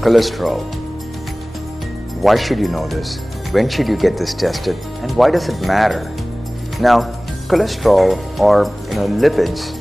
Cholesterol. Why should you know this? When should you get this tested? And why does it matter? Now, cholesterol or you know, lipids,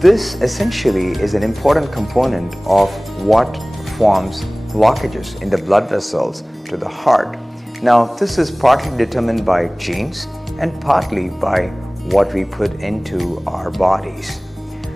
this essentially is an important component of what forms blockages in the blood vessels to the heart. Now, this is partly determined by genes and partly by what we put into our bodies.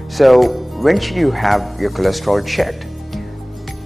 So, when should you have your cholesterol checked?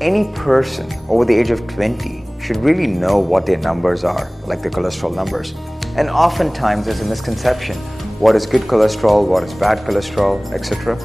Any person over the age of 20 should really know what their numbers are, like the cholesterol numbers. And oftentimes there's a misconception what is good cholesterol, what is bad cholesterol, etc.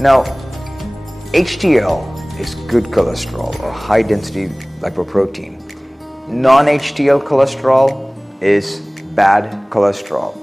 Now, HDL is good cholesterol or high density lipoprotein. Non HDL cholesterol is bad cholesterol.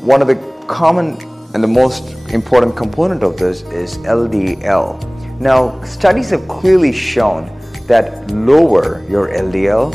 One of the common and the most important component of this is LDL. Now, studies have clearly shown that lower your LDL,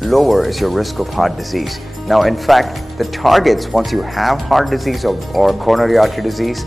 lower is your risk of heart disease. Now, in fact, the targets once you have heart disease or, or coronary artery disease,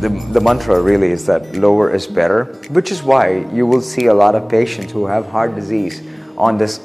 the, the mantra really is that lower is better, which is why you will see a lot of patients who have heart disease on this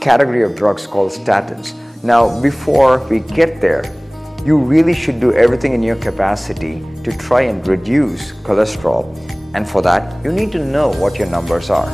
category of drugs called statins. Now, before we get there, you really should do everything in your capacity to try and reduce cholesterol. And for that, you need to know what your numbers are.